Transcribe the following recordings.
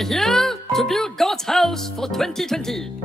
are here to build God's house for 2020.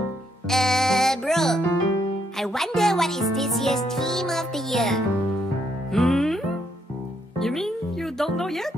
Uh, bro, I wonder what is this year's theme of the year? Hmm? You mean you don't know yet?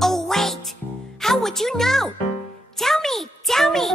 Oh, wait! How would you know? Tell me, tell me!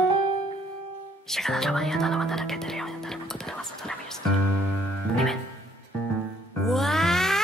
Wow!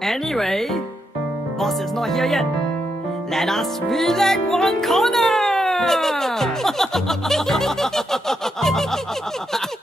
Anyway, boss is not here yet. Let us relax one corner!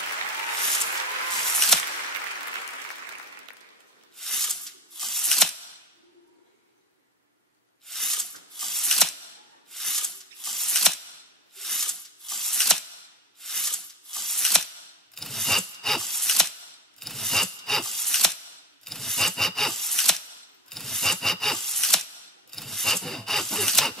Thank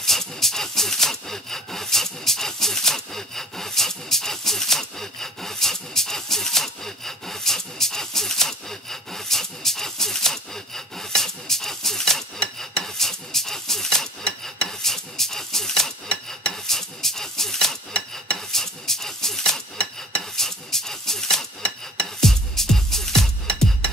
you.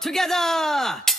Together!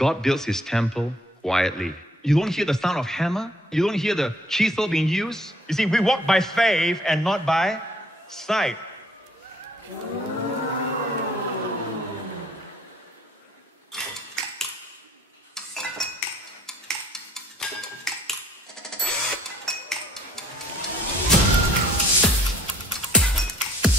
God builds his temple quietly. You don't hear the sound of hammer. You don't hear the chisel being used. You see, we walk by faith and not by sight.